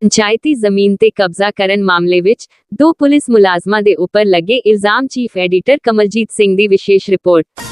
ਪੰਚਾਇਤੀ ਜ਼ਮੀਨ ਤੇ ਕਬਜ਼ਾ ਕਰਨ ਮਾਮਲੇ ਵਿੱਚ ਦੋ ਪੁਲਿਸ ਮੁਲਾਜ਼ਮਾਂ ਦੇ ਉੱਪਰ ਲੱਗੇ ਇਲਜ਼ਾਮ ਚੀਫ ਐਡੀਟਰ ਕਮਲਜੀਤ ਸਿੰਘ ਦੀ ਵਿਸ਼ੇਸ਼ ਰਿਪੋਰਟ।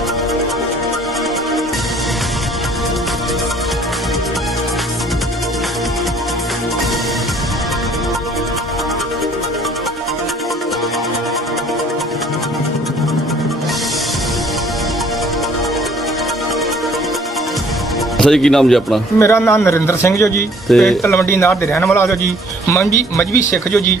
ਜੀ ਕੀ ਨਾਮ ਜੀ ਆਪਣਾ? ਮੇਰਾ ਨਾਮ ਨਰਿੰਦਰ ਸਿੰਘ ਜੋ ਜੀ ਤੇ- ਤੇ ਤਲਵੰਡੀ ਨਾਰ ਦੇ ਰਹਿਣ ਵਾਲਾ ਜੋ ਜੀ ਮੰਜੀ ਮਜਬੀ ਸਿੱਖ ਜੋ ਜੀ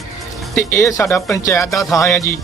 ਤੇ ਇਹ ਸਾਡਾ ਪੰਚਾਇਤ ਦਾ ਥਾਂ ਹੈ ਜੀ।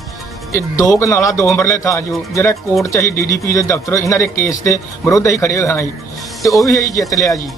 ਇਹ ਦੋ ਕਨਾਲਾ ਦੋ ਮਰਲੇ ਥਾਂ ਜੋ ਜਿਹੜਾ ਕੋਰਟ ਚ ਅਸੀਂ ਡੀਡੀਪੀ ਦੇ ਦਫ਼ਤਰ ਇਹਨਾਂ ਦੇ ਕੇਸ ਦੇ ਵਿਰੁੱਧ ਹੀ ਖੜੇ ਹੋਏ ਹਾਂ ਜੀ। ਤੇ ਉਹ ਵੀ ਅਸੀਂ ਜਿੱਤ ਲਿਆ ਜੀ।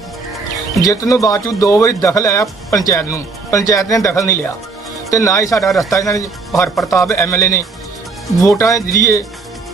ਜਿੱਤਣ ਤੋਂ ਬਾਅਦ ਚ ਦੋ ਵਾਰੀ ਦਖਲ ਆਇਆ ਪੰਚਾਇਤ ਨੂੰ। ਪੰਚਾਇਤ ਨੇ ਦਖਲ ਨਹੀਂ ਲਿਆ। ਤੇ ਨਾ ਹੀ ਸਾਡਾ ਰਸਤਾ ਇਹਨਾਂ ਨੇ ਹਰ ਪ੍ਰਤਾਪ ਐਮਐਲਏ ਨੇ ਵੋਟਾਂ ਦੇ ਜਰੀਏ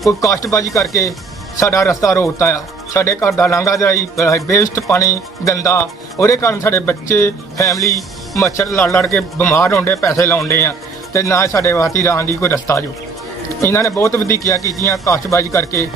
ਕੋਈ ਕਾਸ਼ਤਬਾਜ਼ੀ ਕਰਕੇ ਸਾਡਾ ਰਸਤਾ ਰੋਕਤਾ ਆ। ਸਾਡੇ ਘਰ ਦਾ ਲਾਂਘਾ ਜਾਈ ਬੇਸਟ ਪਾਣੀ ਗੰਦਾ। ਉਹਦੇ ਕਾਰਨ ਸਾਡੇ ਬੱਚੇ ਫੈਮਿਲੀ ਮੱਛਰ ਲੜ ਲੜ ਕੇ ਬਿਮਾਰ ਹੁੰਦੇ ਪੈਸੇ ਲਾਉਂਦੇ ਆ। ਤੇ ਨਾ ਸਾਡੇ ਵਾਤੀ ਰਾਣ ਦੀ ਕੋਈ ਰਸਤਾ ਜੋ। ਇਹਨਾਂ ਨੇ ਬਹੁਤ ਵਧੀਕੀਆਂ ਕੀਤੀਆਂ ਕਾਸ਼ਤਬਾਜ਼ੀ ਕਰਕੇ।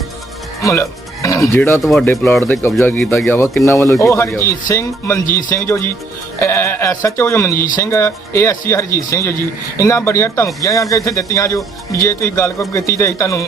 ਮਤਲਬ ਜਿਹੜਾ ਤੁਹਾਡੇ ਪਲਾਟ ਤੇ ਕਬਜ਼ਾ ਕੀਤਾ ਗਿਆ ਵਾ ਕਿੰਨਾ ਵੱਲੋਂ ਉਹ ਕੀਤਾ ਗਿਆ? ਹਰਜੀਤ ਸਿੰਘ ਮਨਜੀਤ ਸਿੰਘ ਜੋ ਜੀ। ਐਸਐਚਓ ਜੋ ਮਨਜੀਤ ਸਿੰਘ ਏਐਸਸੀ ਹਰਜੀਤ ਸਿੰਘ ਜੋ ਜੀ। ਇਹਨਾਂ ਬੜੀਆਂ ਧਮਕੀਆਂ ਜਾਣ ਕੇ ਇੱਥੇ ਦਿੱਤੀਆਂ ਜੋ। ਜੇ ਤੁਸੀਂ ਗੱਲ ਕੋਈ ਕੀਤੀ ਤੇ ਤੁਹਾਨੂੰ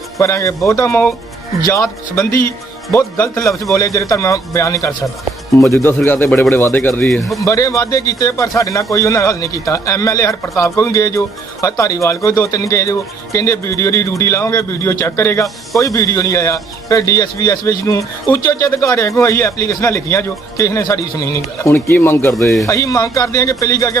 ਕਰਾਂਗੇ। ਬਹੁਤਾ ਮੋ ਜਾਤ ਸੰਬੰਧੀ ਬਹੁਤ ਗਲਤ ਲਫ਼ਜ਼ ਬੋਲੇ ਜਿਹੜੇ ਤੁਹਾਨੂੰ ਮੈਂ ਬਿਆਨ ਨਹੀਂ ਕਰ ਸਕਦਾ। ਮੌਜੂਦਾ ਸਰਕਾਰ ਤੇ ਬੜੇ ਬੜੇ ਵਾਅਦੇ ਕਰ ਰਹੀ ਹੈ। ਬ- ਬੜੇ ਵਾਅਦੇ ਕੀਤੇ ਪਰ ਸਾਡੇ ਨਾਲ ਕੋਈ ਉਹਨਾਂ ਹੱਲ ਨਹੀਂ ਕੀਤਾ। ਐਮਐਲਏ ਹਰਪ੍ਰਤਾਪ ਕੋਲ ਵੀ ਗਏ ਜੋ ਆਹ ਧਾਰੀਵਾਲ ਕੋਈ ਦੋ ਤਿੰਨ ਗਏ ਜੋ ਕਹਿੰਦੇ ਵੀਡੀਓ ਦੀ ਡਿਊਟੀ ਲਾਵਾਂਗੇ ਵੀਡੀਓ ਚੈੱਕ ਕਰੇਗਾ ਕੋਈ ਵੀਡੀਓ ਨਹੀਂ ਆਇਆ। ਫਿਰ ਡੀਐਸਪੀ ਐਸਪੀ ਨੂੰ ਉੱਚ ਉੱਚ ਅਧਿਕਾਰੀਆਂ ਕੋਲ ਅਸੀਂ ਐਪਲੀਕੇਸ਼ਨਾਂ ਲਿਖੀਆਂ ਜੋ ਕਿਸੇ ਨੇ ਸਾਡੀ ਸੁਣੀ ਨਹੀਂ। ਗੱਲ ਹੁਣ ਕੀ ਮੰਗ ਕਰਦੇ ਅਸੀਂ ਮੰਗ ਕਰਦੇ ਹਾਂ ਕਿ ਪਹਿਲੀ ਗੱਲ ਕਿ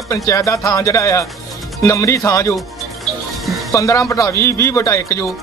ਪੰਚਾਇਤ ਦਾ ਥਾਂ ਜਿਹੜਾ ਆ ਨੰਬਰੀ ਥਾਂ ਜੋ 15 ਬਟਾ 20 20 ਬਟਾ 1 ਜੋ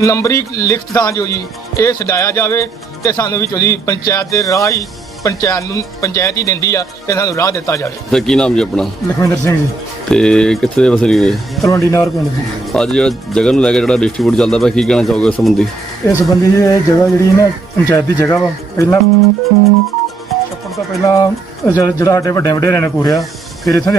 ਨੰਬਰੀ ਲਿਖਤ ਥਾਂ ਜੋ ਜੀ ਇਹ ਛਡਾਇਆ ਜਾਵੇ। ਤੇ ਸਾਨੂੰ ਵੀ ਚੋਦੀ ਪੰਚਾਇਤ ਦੇ ਰਾਹ ਹੀ ਪੰਚਾਇਤ ਨੂੰ ਪੰਚਾਇਤ ਹੀ ਦਿੰਦੀ ਆ ਤੇ ਸਾਨੂੰ ਰਾਹ ਦਿੱਤਾ ਜਾਵੇ। ਸਰ ਕੀ ਨਾਮ ਜੀ ਆਪਣਾ? ਲਖਵਿੰਦਰ ਸਿੰਘ ਜੀ। ਤੇ ਕਿੱਥੇ ਦੇ ਵਸਨੀ ਨੇ ਤਲਵੰਡੀ ਨਾਰ ਪਿੰਡ ਦੀ ਅੱਜ ਜਿਹੜਾ ਜਗ੍ਹਾ ਨੂੰ ਲੈ ਕੇ ਜਿਹੜਾ ਡਿਸਟ੍ਰੀਬਿਊਟ ਚੱਲਦਾ ਪਿਆ ਕੀ ਕਹਿਣਾ ਚਾਹੋਗੇ ਇਸ ਸੰਬੰਧੀ? ਇਸ ਸੰਬੰਧੀ ਜੀ ਇਹ ਜਗ੍ਹਾ ਜਿਹੜੀ ਨਾ ਪੰਚਾਇਤ ਦੀ ਜਗ੍ਹਾ ਵਾ। ਪਹਿਲਾਂ ਛੱਪੜ ਤੋਂ ਪਹਿਲਾਂ ਜਿਹੜਾ ਜਿਹੜਾ ਸਾਡੇ ਵੱਡੇ ਵਡੇਰਿਆਂ ਨੇ ਪੂਰਿਆ ਫਿਰ ਇੱਥੋਂ ਦੀ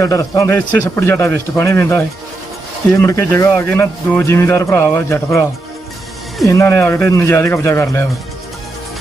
ਸਾਡਾ ਰਸਤਾ ਹੁੰਦਾ ਇੱਥੇ ਛੱਪੜ ਸਾਡਾ ਵੇਸਟ ਪਾਣੀ ਪੈਂਦਾ ਹੈ ਇਹ ਮੁੜ ਕੇ ਜਗ੍ਹਾ ਆ ਕੇ ਨਾ ਦੋ ਜ਼ਿਮੀਂਦਾਰ ਭਰਾ ਵਾ ਜੱਟ ਭਰਾ। ਇਹਨਾਂ ਨੇ ਆ ਕੇ ਤੇ ਨਜਾਇਜ਼ ਕਬਜ਼ਾ ਕਰ ਲਿਆ ਵਾ।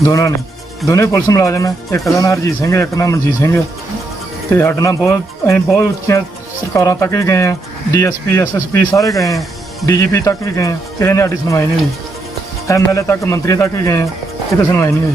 ਦੋਨਾਂ ਨੇ। ਦੋਨੇ ਪੁਲਿਸ ਮੁਲਾਜ਼ਮ ਹੈ। ਇੱਕ ਦਾ ਨਾਂ ਹਰਜੀਤ ਸਿੰਘ ਹੈ ਇੱਕ ਨਾਮ ਮਨਜੀਤ ਸਿੰਘ ਹੈ। ਤੇ ਸਾਡੇ ਨਾਲ ਬਹੁਤ ਅਸੀਂ ਬਹੁਤ ਉੱਚੀਆਂ ਸਰਕਾਰਾਂ ਤੱਕ ਵੀ ਗਏ ਆ ਡੀਐਸਪੀ ਐਸਐਸਪੀ ਸਾਰੇ ਗਏ ਆ ਡੀਜੀਪੀ ਤੱਕ ਵੀ ਗਏ ਆ ਕਿਸੇ ਨੇ ਸਾਡੀ ਸੁਣਵਾਈ ਨਹੀਂ ਹੋਈ। ਐਮਐਲਏ ਤੱਕ ਮੰਤਰੀ ਤੱਕ ਵੀ ਗਏ ਆ ਕਿਤੇ ਸੁਣਵਾਈ ਨਹੀਂ ਹੋਈ।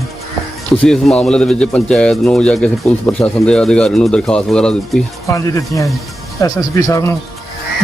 ਤੁਸੀਂ ਇਸ ਮਾਮਲੇ ਦੇ ਵਿੱਚ ਪੰਚਾਇਤ ਨੂੰ ਜਾਂ ਕਿਸੇ ਪੁਲਿਸ ਪ੍ਰਸ਼ਾਸਨ ਦੇ ਅਧਿਕਾਰੀ ਨੂੰ ਦਰਖਾਸਤ ਵਗੈਰਾ ਦਿੱਤੀ? ਹਾਂਜੀ ਦਿੱਤੀਆਂ ਜੀ। ਐਸਐਸਪੀ ਸਾਹਿਬ ਨੂੰ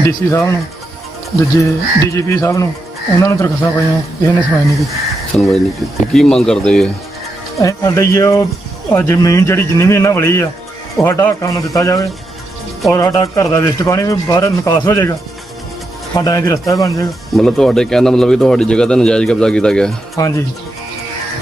ਡੀਸੀ ਸਾਹਿਬ ਨੂੰ ਦੂਜੇ ਡੀਜੀਪੀ ਸਾਹਿਬ ਨੂੰ ਉਹਨਾਂ ਨੂੰ ਦਰਖਾਸਤਾਂ ਪਾਈਆਂ। ਕਿਸੇ ਨੇ ਸੁਣਵਾਈ ਨਹੀਂ ਕੀਤੀ। ਸੁਣਵਾਈ ਨਹੀਂ ਕੀਤੀ। ਕੀ ਮੰਗ ਕਰਦੇ ਹੈ? ਅਸੀਂ ਸਾਡੇ ਜੀ ਉਹ ਆਹ ਜ਼ਮੀਨ ਜਿਹੜੀ ਜਿੰਨੀ ਵੀ ਇਹਨਾਂ ਵਲੀ ਆ ਉਹ ਸਾਡਾ ਹੱਕਾਂ ਨੂੰ ਦਿੱਤਾ ਜਾਵੇ। ਔਰ ਸਾਡਾ ਘਰ ਦਾ ਵੇਸਟ ਪਾਣੀ ਵੀ ਬਾਹਰ ਨਿਕਾਸ ਹੋ ਜਾਏਗਾ। ਸਾਡਾ ਇਹਦੀ ਰਸਤਾ ਬਣ ਜਾਏਗਾ। ਮਤਲਬ ਤੁਹਾਡੇ ਕਹਿਣ ਦਾ ਮਤਲਬ ਵੀ ਤੁਹਾਡੀ ਜਗ੍ਹਾ ਤੇ ਨਜਾਇਜ਼ ਕਬਜ਼ਾ ਕੀਤਾ ਗਿਆ। ਹੈ। ਹਾਂਜੀ।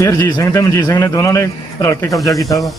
ਇਹ ਰਜੀਤ ਸਿੰਘ ਤੇ ਮਨਜੀਤ ਸਿੰਘ ਨੇ ਦੋਨਾਂ ਨੇ ਰਲ ਕੇ ਕਬਜ਼ਾ ਕੀਤਾ ਵਾ।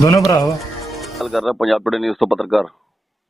ਦੋਨੋਂ ਭਰਾ ਵਾ। ਗੱਲ ਕਰ ਰਿਹਾ ਪੰਜਾਬ ਟੁਡੇ ਨਿਊਜ਼ ਤੋਂ ਪੱਤਰਕਾਰ।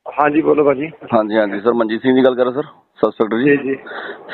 ਹਾਂਜੀ ਬੋਲੋ ਭਾਜੀ। ਹਾਂਜੀ ਹਾਂਜੀ। ਸਰ ਮਨਜੀਤ ਸਿੰਘ ਦੀ ਗੱਲ ਕਰ ਰਿਹਾ ਸਰ? ਸਬ ਇੰਸਪੈਕਟਰ ਜੀ? ਜੀ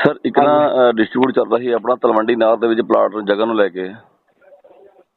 ਸਰ ਇੱਕ ਨਾ ਡਿਸਟ੍ਰੀਬਿਊਟ ਚੱਲਦਾ ਸੀ ਆਪਣਾ ਤਲਵੰਡੀ ਨਾਰ ਦੇ ਵਿੱਚ ਪਲਾਟ ਜਗ੍ਹਾ ਨੂੰ ਲੈ ਕੇ।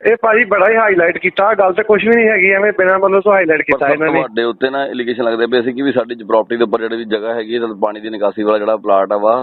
ਇਹ ਭਾਜੀ ਬੜਾ ਹੀ ਹਾਈਲਾਈਟ ਕੀਤਾ ਗੱਲ ਤੇ ਕੁਝ ਵੀ ਨਹੀਂ ਹੈਗੀ ਐਵੇਂ ਬਿਨਾਂ ਵੱਲੋਂ ਤੋਂ ਹਾਈਲਾਈਟ ਕੀਤਾ ਇਹਨਾਂ ਨੇ। ਤੁਹਾਡੇ ਉੱਤੇ ਨਾ ਐਲੀਗੇਸ਼ਨ ਲੱਗਦੇ ਪਏ ਸੀ ਕਿ ਵੀ ਸਾਡੀ ਪ੍ਰਾਪਰਟੀ ਦੇ ਉੱਪਰ ਜਿਹੜੀ ਵੀ ਜਗ੍ਹਾ ਹੈਗੀ ਹੈ ਤਾਂ ਪਾਣੀ ਦੀ ਨਿਕਾਸੀ ਵਾਲਾ ਜਿਹੜਾ ਪਲਾਟ ਆ ਵਾ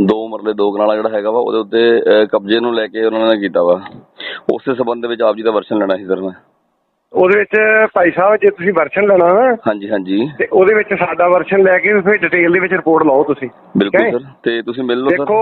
ਦੋ ਮਰਲੇ ਦੋ ਕਨਾਲਾ ਜਿਹੜਾ ਹੈਗਾ ਵਾ ਉਹਦੇ ਉੱਤੇ ਕਬਜ਼ੇ ਨੂੰ ਲੈ ਕੇ ਉਹਨਾਂ ਨੇ ਕੀਤਾ ਵਾ। ਉਸੇ ਸਬੰਧ ਦੇ ਵਿੱਚ ਆਪ ਜੀ ਦਾ ਵਰਸ਼ਨ ਲੈਣਾ ਸੀ ਸਰ ਮੈਂ। ਉਹਦੇ ਵਿੱਚ ਭਾਈ ਸਾਹਿਬ ਜੇ ਤੁਸੀਂ ਵਰਸ਼ਨ ਲੈਣਾ ਨਾ ਹਾਂਜੀ ਹਾਂਜੀ। ਤੇ ਉਹਦੇ ਵਿੱਚ ਸਾਡਾ ਵਰਸ਼ਨ ਲੈ ਕੇ ਫਿਰ ਡਿਟੇਲ ਦੇ ਵਿੱਚ ਰਿਪੋਰਟ ਲਾਓ ਤੁਸੀਂ। ਬਿਲਕੁਲ? ਸਰ ਤੇ ਤੁਸੀਂ ਮਿਲ ਲਓ ਦੇਖੋ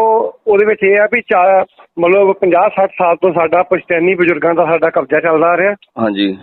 ਉਹਦੇ ਵਿੱਚ ਇਹ ਆ ਵੀ ਚਾ- ਮਤਲਬ 50 60 ਸਾਲ ਤੋਂ ਸਾਡਾ ਪੁਸ਼ਤੈਨੀ ਬਜ਼ੁਰਗਾਂ ਦਾ ਸਾਡਾ ਕਬਜ਼ਾ ਚੱਲਦਾ ਆ ਰਿਹਾ। ਹਾਂਜੀ।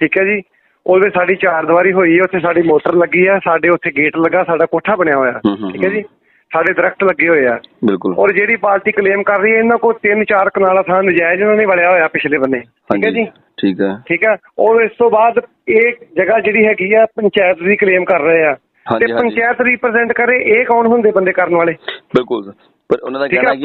ਠੀਕ ਹੈ ਜੀ? ਉਹਦੇ ਵਿੱਚ ਸਾਡੀ ਚਾਰ ਦੀਵਾਰੀ ਹੋਈ ਹੈ ਉੱਥੇ ਸਾਡੀ ਮੋਟਰ ਲੱਗੀ ਆ ਸਾਡੇ ਉੱਥੇ ਗੇਟ ਲੱਗਾ ਸਾਡਾ ਕੋਠਾ ਬਣਿਆ ਹੋਇਆ। ਠੀਕ ਹੈ ਜੀ? ਸਾਡੇ ਦਰਖਤ ਲੱਗੇ ਹੋਏ ਆ। ਬਿਲਕੁਲ। ਔਰ ਜਿਹੜੀ ਪਾਰਟੀ ਕਲੇਮ ਕਰ ਰਹੀ ਹੈ ਇਹਨਾਂ ਕੋਲ ਤਿੰਨ ਚਾਰ ਕਨਾਲਾ ਥਾਂ ਨਜਾਇਜ਼ ਇਹਨਾਂ ਨੇ ਵਲਿਆ ਹੋਇਆ ਪਿਛਲੇ ਬੰਨੇ। ਠੀਕ ਹੈ ਜੀ? ਠੀਕ ਹੈ। ਠੀਕ ਹੈ? ਔਰ ਇਸ ਤੋਂ ਬਾਅਦ ਇਹ ਜਗ੍ਹਾ ਜਿਹੜੀ ਹੈਗੀ ਆ ਪੰਚਾਇਤ ਦੀ ਕਲੇਮ ਕਰ ਰਹੇ ਆ। ਤੇ। ਪੰਚਾਇਤ ਰਿਪਰੈਜ਼ੈਂਟ ਕਰੇ ਇਹ ਕੌਣ ਹੁੰਦੇ ਬੰਦੇ ਕਰਨ ਵਾਲੇ? ਬਿਲਕੁਲ ਪਰ ਉਹਨਾਂ ਦਾ ਕਹਿਣਾ ਕਿ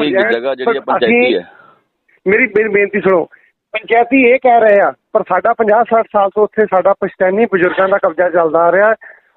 ਪੰਚਾਇਤ- ਜਗ੍ਹਾ ਜਿਹੜੀ ਪੰਚਾਇਤੀ ਹੈ। ਮੇਰੀ ਬੇਨਤੀ ਸੁਣੋ ਪੰਚਾਇਤੀ ਇਹ ਕਹਿ ਰਹੇ ਆ ਪਰ ਸਾਡਾ 50 60 ਸਾਲ ਤੋਂ ਉੱਥੇ ਸਾਡਾ ਪਛਤੈਨੀ ਬਜ਼ੁਰਗਾਂ ਦਾ ਕਬਜ਼ਾ ਚੱਲਦਾ ਆ ਰਿਹਾ।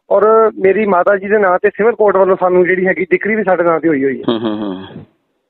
ਔਰ ਮੇਰੀ ਮਾਤਾ ਜੀ ਦੇ ਨਾਂ ਤੇ ਸਿਵਲ ਕੋਰਟ ਵੱਲੋਂ ਸਾਨੂੰ ਜਿਹੜੀ ਹੈਗੀ ਡਿਕਰੀ ਵੀ ਸਾਡੇ ਨਾਂ ਤੇ ਹੋਈ ਹੋਈ ਹੈ। ਹੂੰ ਹੂੰ ਹੂੰ।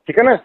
ਠੀਕ ਹੈ ਨਾ।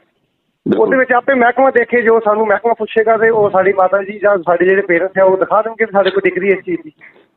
ਉਹਦੇ ਵਿੱਚ ਆਪੇ ਮਹਿਕਮਾ ਦੇਖੇ ਜੋ ਸਾਨੂੰ ਮਹਿਕਮਾ ਪੁੱਛੇਗਾ ਤੇ ਉਹ ਸਾਡੀ ਮਾਤਾ ਜੀ ਜਾਂ ਸਾਡੇ ਜਿਹੜੇ ਪੇਰੈਂਟਸ ਆ ਉਹ ਦਿਖਾ ਦੇਣਗੇ ਵੀ ਸਾਡੇ ਕੋਲ ਡਿਗਰੀ ਇਸ ਚੀਜ਼ ਦੀ।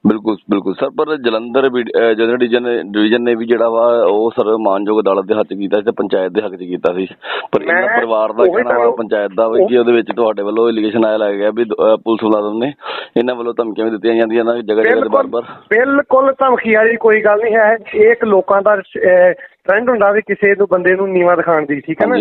ਬਿਲਕੁਲ ਬਿਲਕੁਲ। ਸਰ ਪਰ ਜਲੰਧਰ ਜਲੰਧਰ ਡਿਵੀਜ਼ਨ ਡਿਵੀਜ਼ਨ ਨੇ ਵੀ ਜਿਹੜਾ ਵਾ ਉਹ ਸਰ ਮਾਨਯੋਗ ਅਦਾਲਤ ਦੇ ਹੱਥ ਕੀਤਾ ਸੀ ਤੇ ਪੰਚਾਇਤ ਦੇ ਹੱਕ 'ਚ ਕੀਤਾ ਸੀ। ਪਰ ਇਹਨਾਂ ਪਰਿਵਾਰ ਦਾ ਕਹਿਣਾ ਵਾ ਪੰਚਾਇਤ ਦਾ ਵੀ ਕਿ ਉਹਦੇ ਵਿੱਚ ਤੁਹਾਡੇ ਵੱਲੋਂ ਇਲੀਗੇਸ਼ਨ ਆਇਆ ਲੱਗ ਗਿਆ ਵੀ ਪੁਲਿਸ ਮੁਲਾਜ਼ਮ ਨੇ ਇਹਨਾਂ ਵੱਲੋਂ ਧਮਕੀਆਂ ਵੀ ਦਿੱਤੀਆਂ ਜਾਂਦੀਆਂ ਨਾ ਜਗ੍ਹਾ ਜਗ੍ਹਾ ਤੇ ਬਾਰ-ਬਾਰ। ਬਿਲਕੁਲ ਧਮਕੀ ਵਾਲੀ ਕੋਈ ਗੱਲ ਨਹੀਂ ਹੈ। ਇਹ ਇੱਕ ਲੋਕਾਂ ਦਾ ਟ੍ਰੈਂਡ ਹੁੰਦਾ ਵੀ ਕਿਸੇ ਨੂੰ ਬੰਦੇ ਨੂੰ ਨੀਵਾ ਦਿਖਾਉਣ ਦੀ ਠੀਕ ਹੈ ਨਾ।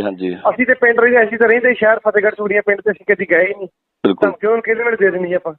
ਅਸੀਂ ਤੇ ਪਿੰਡ ਰਹੇ ਅਸੀਂ ਤਾਂ ਰਹਿੰਦੇ ਸ਼ਹਿਰ ਫਤਿਹਗੜ੍ਹ ਚੂੜੀਆਂ ਪਿੰਡ ਤੇ ਅਸੀਂ ਕਦੀ ਗਏ ਹੀ ਨਹੀਂ। ਧਮਕੀ ਉਹਨੂੰ ਕਿਹਦੇ ਵੇਲੇ ਦੇ ਦੇਣੀ ਆਪਾਂ?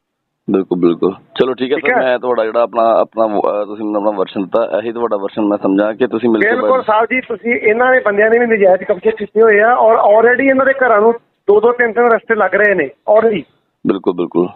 ਬਿਲਕੁਲ ਬਿਲਕੁਲ। ਚਲੋ ਠੀਕ ਹੈ ਸਰ ਹੈ। ਮੈਂ ਤੁਹਾਡਾ ਜਿਹੜਾ ਆਪਣਾ ਆਪਣਾ ਤੁਸੀਂ ਮੈਨੂੰ ਆਪਣਾ ਵਰਸ਼ਨ ਦਿੱਤਾ ਇਹੀ ਤੁਹਾਡਾ ਵਰਸ਼ਨ ਮੈਂ ਸਮਝਾਂ ਕਿ ਤੁਸੀਂ ਮਿਲ ਕੇ ਬਿਲਕੁਲ ਸਾਹਿਬ ਜੀ ਤੁਸੀਂ ਇਹਨਾਂ ਦੇ ਬੰਦਿਆਂ ਨੇ ਵੀ ਨਜਾਇਜ਼ ਕਬਜ਼ੇ ਕੀਤੇ ਹੋਏ ਆ ਔਰ ਆਲਰੇਡੀ ਇਹਨਾਂ ਦੇ ਘਰਾਂ ਨੂੰ ਦੋ ਦੋ ਤਿੰਨ ਤਿੰਨ ਰਸਤੇ ਲੱਗ ਰਹੇ ਨੇ ਆਲਰੇਡੀ ਬਿਲਕੁਲ ਬਿਲਕੁਲ।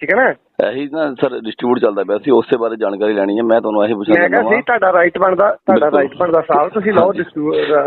ਠੀਕ ਹੈ ਨਾ? ਇਹੀ ਨਾ ਸਰ ਡਿਸਟ੍ਰੀਬਿਊਟ ਚੱਲਦਾ ਪਿਆ ਸੀ ਉਸੇ ਬਾਰੇ ਜਾਣਕਾਰੀ ਲੈਣੀ ਹੈ ਮੈਂ ਤੁਹਾਨੂੰ ਇਹੀ ਪੁੱਛਣਾ ਮੈਂ ਚਾਹੁੰਦਾ ਸੀ ਤੁਹਾਡਾ ਰਾਈਟ ਬਣਦਾ ਤੁਹਾਡਾ। ਰਾਈਟ ਬਣਦਾ ਸਾਹਿਬ ਤੁਸੀਂ ਲਓ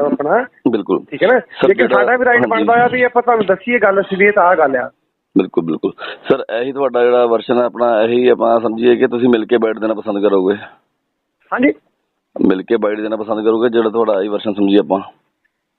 ਆਪਣਾ। ਬਿਲਕੁਲ। ਠੀਕ ਹੈ ਨਾ? ਲੇਕਿਨ ਸਾਡਾ ਵੀ ਰਾਈਟ। ਬਣਦਾ ਆ ਵੀ ਆਪਾਂ ਤੁਹਾਨੂੰ ਦੱਸੀਏ ਗੱਲ ਅਸਲੀਅਤ ਆ ਗੱਲ ਆ। ਬਿਲਕੁਲ ਬਿਲਕੁਲ। ਸਰ ਇਹੀ ਤੁਹਾਡਾ ਜਿਹੜਾ ਵਰਸ਼ਨ ਹੈ ਆਪਣਾ ਇਹੀ ਆਪਾਂ ਸਮਝੀਏ ਕਿ ਤੁਸੀਂ ਮਿਲ ਕੇ ਬੈਠ ਦੇਣਾ ਪਸੰਦ ਕਰੋਗੇ। ਹਾਂਜੀ। ਮਿਲ ਕੇ ਬੈਠ ਦੇਣਾ ਪਸੰਦ ਕਰੋਗੇ ਜਿਹੜਾ ਤੁਹਾਡਾ ਇਹੀ ਵਰਸ਼ਨ ਸਮਝੀਏ ਆਪਾਂ।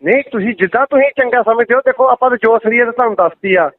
ਨਹੀਂ ਤੁਸੀਂ ਜਿੱਦਾਂ ਤੁਸੀਂ ਚੰਗਾ ਸਮਝਦੇ ਹੋ ਦੇਖੋ ਆਪਾਂ ਤਾਂ ਜੋ ਅਸਲੀਅਤ ਤੁਹਾਨੂੰ ਦੱਸਦੀ ਆ।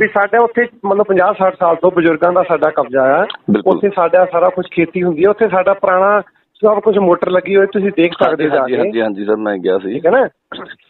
ਵੀ ਸਾਡੇ ਉੱਥੇ ਮਤਲਬ 50 60 ਸਾਲ ਤੋਂ ਬਜ਼ੁਰਗਾਂ ਦਾ ਸਾਡਾ ਕਬਜ਼ਾ ਆ। ਉੱਥੇ ਸਾਡਾ ਸਾਰਾ ਕੁਝ ਖੇਤੀ ਹੁੰਦੀ ਹੈ ਉੱਥੇ ਸਾਡਾ ਪੁਰਾਣਾ ਸਭ ਕੁਝ ਮੋਟਰ ਲੱਗੀ ਹੋਈ ਤੁਸੀਂ ਦੇਖ ਸਕਦੇ ਜਾ ਕੇ। ਹਾਂਜੀ ਹਾਂਜੀ ਸਰ ਮੈਂ ਗਿਆ ਸੀ। ਠੀਕ ਹੈ ਨਾ?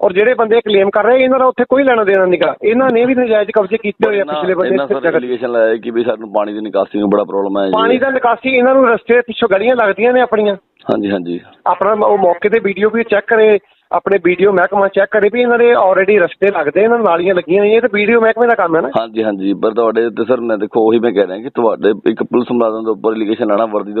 ਔਰ ਜਿਹੜੇ ਬੰਦੇ ਕਲੇਮ ਕਰ ਰਹੇ ਇਹਨਾਂ ਦਾ ਉੱਥੇ ਕੋਈ ਲੈਣਾ ਦੇਣਾ ਨਹੀਂਗਾ ਇਹਨਾਂ ਨੇ ਵੀ ਨਜਾਇਜ਼ ਕਬਜ਼ੇ ਕੀਤੇ ਹੋਏ ਆ ਪਿਛਲੇ ਬੰਦੇ ਸਰ ਜਗ੍ਹਾ ਤੇ। ਐਲੀਗੇਸ਼ਨ ਲਾਇਆ ਕਿ ਵੀ ਸਾਨੂੰ ਪਾਣੀ ਦੀ ਨਿਕਾਸੀ ਨੂੰ ਬੜਾ ਪ੍ਰੋਬਲਮ ਹੈ ਜੀ। ਪਾਣੀ ਦਾ ਨਿਕਾਸੀ ਇਹਨਾਂ ਨੂੰ ਰਸਤੇ ਪਿੱਛੋਂ ਗਲੀਆਂ ਲੱਗਦੀਆਂ ਨੇ ਆਪਣੀਆਂ। ਹਾਂਜੀ ਹਾਂਜੀ। ਆਪਣਾ ਉਹ ਮੌਕੇ ਤੇ ਵੀਡੀਓ ਵੀ ਚੈੱਕ ਕਰੇ ਆਪਣੇ ਵੀਡੀਓ ਮਹਿਕਮਾ ਚੈੱਕ ਕਰੇ ਵੀ ਇਹਨਾਂ ਦੇ ਆਲਰੇਡੀ ਰਸਤੇ ਲੱਗਦੇ ਇਹਨਾਂ ਨੂੰ ਨਾਲੀਆਂ ਲੱਗੀਆਂ ਹੋਈਆਂ ਇਹ ਤਾਂ ਵੀਡੀਓ ਮਹਿਕਮੇ ਦਾ ਕੰਮ ਹੈ ਨਾ। ਹਾਂਜੀ ਹਾਂਜੀ। ਪਰ ਤੁਹਾਡੇ ਉੱਤੇ ਸਰ ਮੈਂ ਦੇਖੋ ਉਹੀ ਮੈਂ ਕਹਿ ਰਿਹਾ ਕਿ ਤੁਹਾਡੇ ਇੱਕ ਪੁਲਿਸ ਮੁਲਾਜ਼ਮ ਦੇ ਉੱਪਰ ਐਲੀਗੇਸ਼ਨ ਲਾਣਾ ਵਰਦੀ ਦੇ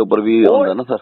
ਉੱਪਰ ਵੀ ਹੁੰਦਾ ਨਾ ਸਰ।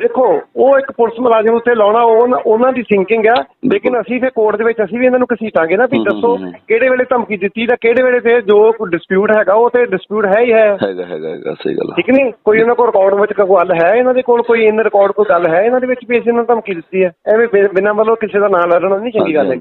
ਦੇਖੋ ਉਹ ਇੱਕ ਪੁਲਿਸ ਮੁਲਾਜ਼ਮ ਉੱਤੇ ਲਾਉਣਾ ਉਹ ਉਹਨਾਂ ਦੀ ਥਿੰਕਿੰਗ ਆ ਲੇਕਿਨ ਅਸੀਂ ਤੇ ਕੋਰਟ ਦੇ ਵਿੱਚ ਅਸੀਂ ਵੀ ਇਹਨਾਂ ਨੂੰ ਘਸੀਟਾਂਗੇ ਨਾ ਵੀ ਦੱਸੋ। ਕਿਹੜੇ ਵੇਲੇ ਧਮਕੀ ਦਿੱਤੀ ਤਾਂ ਕਿਹੜੇ ਵੇਲੇ ਤੇ ਜੋ ਡਿਸਪਿਊਟ ਹੈਗਾ ਉਹ ਤੇ ਡਿਸਪਿਊਟ ਹੈ ਹੀ ਹੈ। ਹੈਗਾ ਹੈਗਾ ਹੈਗਾ ਸਹੀ ਗੱਲ। ਠੀਕ ਨਹੀਂ? ਕੋਈ ਇਹਨਾਂ ਕੋਲ ਰਿਕਾਰਡ ਵਿੱਚ ਕੋਈ ਗੱਲ ਹੈ ਇਹਨਾਂ ਦੇ ਕੋਲ? ਕੋਈ ਇਨ ਰਿਕਾਰਡ ਕੋਈ ਗੱਲ ਹੈ ਇਹਨਾਂ ਦੇ ਵਿੱਚ ਵੀ ਅਸੀਂ ਇਹਨਾਂ ਨੂੰ ਧਮਕੀ ਦਿੱਤੀ ਹੈ? ਐਵੇਂ ਬਿਨਾਂ ਵੱਲੋਂ ਕਿਸੇ ਦਾ ਨਾਂ ਲੈਣਾ ਨਹੀਂ ਚੰਗੀ ਗੱਲ ਹੈ।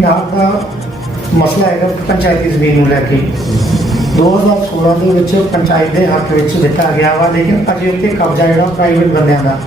ਨਾਲ ਦਾ ਮਸਲਾ ਹੈਗਾ ਪੰਚਾਇਤੀ ਜ਼ਮੀਨ ਨੂੰ ਲੈ ਕੇ। 2016 ਦੇ ਵਿੱਚ ਪੰਚਾਇਤ ਦੇ ਹੱਕ ਵਿੱਚ ਦਿੱਤਾ ਗਿਆ ਵਾ, ਲੇਕਿਨ ਅਜੇ ਉੱਤੇ ਕਬਜ਼ਾ ਜਿਹੜਾ ਪ੍ਰਾਈਵੇਟ ਬੰਦਿਆਂ ਦਾ।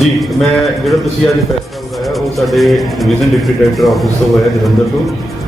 ਜੀ, ਮੈਂ ਜਿਹੜਾ ਤੁਸੀਂ ਅੱਜ ਫੈਸਲਾ ਉਠਾਇਆ ਉਹ ਸਾਡੇ ਡਿਵੀਜ਼ਨ ਡਿਪਟੀ ਡਾਇਰੈਕਟਰ ਆਫਿਸ ਤੋਂ ਹੋਇਆ, ਜਲੰਧਰ ਤੋਂ,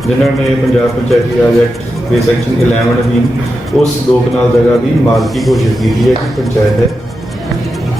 ਜਿਨ੍ਹਾਂ ਨੇ ਪੰਜਾਬ ਪੰਚਾਇਤੀ ਰਾਜ ਐਕਟ ਦੇ ਸੈਕਸ਼ਨ 11 ਅਧੀਨ ਉਸ ਦੋ ਕਨਾਲ ਜਗ੍ਹਾ ਦੀ ਮਾਲਕੀ ਘੋਸ਼ਿਤ ਕੀਤੀ ਹੈ ਕਿ ਪੰਚਾਇਤ ਹੈ।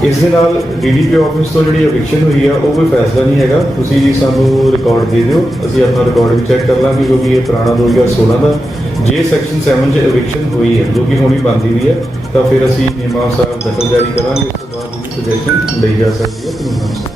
ਇਸ ਦੇ ਨਾਲ ਡੀਡੀਪੀ ਆਫਿਸ ਤੋਂ ਜਿਹੜੀ ਐਵਿਕਸ਼ਨ ਹੋਈ ਆ, ਉਹ ਕੋਈ ਫੈਸਲਾ ਨਹੀਂ ਹੈਗਾ। ਤੁਸੀਂ ਸਾਨੂੰ ਰਿਕਾਰਡ ਦੇ ਦਿਓ, ਅਸੀਂ ਆਪਣਾ ਰਿਕਾਰਡ ਵੀ ਚੈੱਕ ਕਰ ਲਾਂਗੇ, ਕਿਉਂਕਿ ਇਹ ਪੁਰਾਣਾ 2016 ਦਾ ਜੇ ਸੈਕਸ਼ਨ 7 ਚ ਐਵਿਕਸ਼ਨ ਹੋਈ ਹੈ ਜੋ ਕਿ ਹੋਣੀ ਬੰਦੀ ਵੀ ਹੈ ਤਾਂ ਫਿਰ ਅਸੀਂ ਨਿਯਮਾਂ ਅਨੁਸਾਰ ਦਖਲ ਜਾਰੀ ਕਰਾਂਗੇ ਉਸ ਤੋਂ ਬਾਅਦ ਉਹਦੀ ਪੋਜੀਸ਼ਨ ਲਈ ਜਾ ਸਕਦੀ ਹੈ ਕਾਨੂੰਨ ਅਨੁਸਾਰ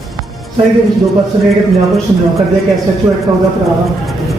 ਸਹੀ ਦੇ ਵਿੱਚ ਦੋ ਪਰਸਨ ਜਿਹੜੇ ਪੰਜਾਬ ਨੂੰ ਨਿਯੋਗ ਕਰਦੇ ਕਿ ਐਸਐਚਓ ਐਕਟ ਉਹਦਾ ਭਰਾ ਵਾ,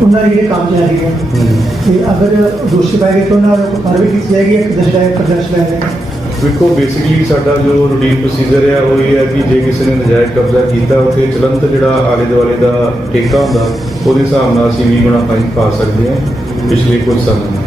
ਉਹਨਾਂ ਦੀ ਜਿਹੜੇ ਕੰਮ ਜਾਰੀ ਹੈ। ਤੇ ਅਗਰ ਦੋਸ਼ੀ ਪਾਏ ਗਏ ਤਾਂ ਉਹਨਾਂ ਨੂੰ ਕਾਰਵਾਈ ਕੀਤੀ ਜਾਏਗੀ ਇੱਕ ਦਸ਼ਾ ਹੈ ਪ੍ਰਦਰਸ਼ ਜਾਏਗਾ? ਵੇਖੋ ਬੇਸਿਕਲੀ ਸਾਡਾ ਜੋ ਰੂਟੀਨ ਪ੍ਰੋਸੀਜਰ ਹੈ ਉਹ ਇਹ ਹੈ ਕਿ ਜੇ ਕਿਸੇ ਨੇ ਨਜਾਇਜ਼ ਕਬਜ਼ਾ ਕੀਤਾ ਉੱਥੇ ਤੁਰੰਤ ਜਿਹੜਾ ਆਲੇ ਦੁਆਲੇ ਦਾ ਠੇਕਾ ਹੁੰਦਾ ਉਹਦੇ ਹਿਸਾਬ ਨਾਲ ਅਸੀਂ 20 ਗੁਣਾ ਫਾਈਨ ਪਾ ਸਕਦੇ ਹਾਂ। ਪਿਛਲੇ ਕੁਝ ਸਾਲਾਂ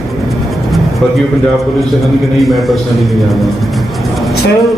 ਬਾਕੀ ਉਹ ਪੰਜਾਬ ਪੁਲਿਸ ਹਨ ਕਿ ਨਹੀਂ ਮੈਂ ਪਰਸਨਲੀ ਨਹੀਂ ਜਾਣਦਾ। ਸਰ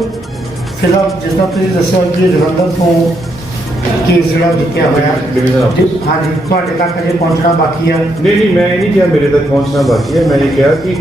ਫਿਲਹਾਲ ਜਿਸ ਤਰ੍ਹਾਂ ਤੁਸੀਂ ਦੱਸਿਆ ਕਿ ਜਲੰਧਰ ਤੋਂ ਕੇਸ ਜਿਹੜਾ ਜਿੱਤਿਆ ਹੋਇਆ। ਹਾਂਜੀ ਤੁਹਾਡੇ ਤੱਕ ਅਜੇ ਪਹੁੰਚਣਾ ਬਾਕੀ ਆ ਨਹੀਂ ਨਹੀਂ ਮੈਂ ਇਹ ਨਹੀਂ ਕਿਹਾ ਮੇਰੇ ਤੱਕ ਪਹੁੰਚਣਾ ਬਾਕੀ ਹੈ। ਮੈਂ ਇਹ ਕਿਹਾ ਕਿ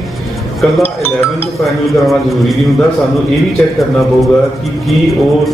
ਕੱਲਾ 11 ਤੋਂ ਫਾਈਨਲ ਕਰਾਉਣਾ ਜ਼ਰੂਰੀ ਨਹੀਂ ਹੁੰਦਾ। ਸਾਨੂੰ ਇਹ ਵੀ ਚੈੱਕ ਕਰਨਾ ਪਊਗਾ ਕਿ ਕੀ ਉਹ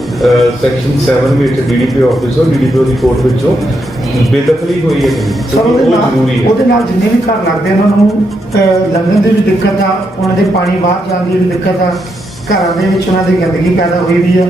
ਸੈਕਸ਼ਨ 7 ਵਿੱਚ ਡੀਡੀਪੀ ਆਫਿਸ ਡੀਡੀਪੀ ਦੀ ਕੋਰਟ ਵਿੱਚੋਂ ਬੇਦਖਲੀ ਹੋਈ ਹੈ ਸਰ ਕਿਉਂਕਿ ਉਹਦੇ ਉਹ ਨਾਲ ਹੈ। ਉਹਦੇ ਨਾਲ ਜਿੰਨੇ ਵੀ ਘਰ ਲੱਗਦੇ ਆ, ਉਹਨਾਂ ਨੂੰ ਅਹ, ਲੰਘਣ ਦੀ ਵੀ ਦਿੱਕਤ ਆ ਉਹਨਾਂ ਦੇ ਪਾਣੀ ਬਾਹਰ ਜਾਣ ਦੀ ਵੀ ਦਿੱਕਤ ਆ ਘਰਾਂ ਦੇ ਵਿੱਚ ਉਹਨਾਂ ਦੀ ਗੰਦਗੀ ਪੈਦਾ ਹੋਈ ਵੀ ਆ।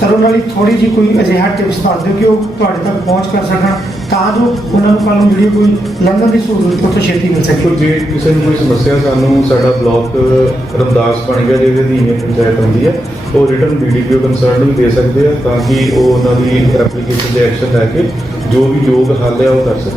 ਸਰ ਉਹਨਾਂ ਲਈ ਥੋੜੀ ਜਿਹੀ ਕੋਈ ਅਜਿਹਾ ਟਿਪਸ ਦੱਸ ਦਿਓ ਕਿ ਉਹ ਤੁਹਾਡੇ ਤੱਕ ਪਹੁੰਚ ਕਰ ਸਕਣ ਤਾਂ ਜੋ ਉਹਨਾਂ ਨੂੰ ਕੱਲ੍ਹ ਨੂੰ ਜਿਹੜੀ ਕੋਈ ਲੰਘਣ ਦੀ ਸਹੂਲਤ ਉੱਥੇ ਛੇਤੀ ਮਿਲ ਸਕੇ। ਜੇ ਕਿਸੇ ਨੂੰ ਕੋਈ ਸਮੱਸਿਆ ਸਾਨੂੰ ਸਾਡਾ ਬਲਾਕ ਰਮਦਾਸ ਬਣ ਗਿਆ, ਜਿਹਦੇ ਅਧੀਨ ਇਹ ਪੰਚਾਇਤ ਹੁੰਦੀ ਹੈ, ਉਹ ਰਿਟਰਨ ਡੀਡੀਪੀਓ ਕੰਸਰਨ ਨੂੰ ਦੇ ਸਕਦੇ ਆ ਤਾਂ ਕਿ ਉਹ ਉਹਨਾਂ ਦੀ ਐਪਲੀਕੇਸ਼ਨ ਦੇ ਐਕਸ਼ਨ ਲੈ ਕੇ ਜੋ ਵੀ ਯੋਗ ਹੱਲ ਹੈ ਉਹ ਕਰ ਸਕੇ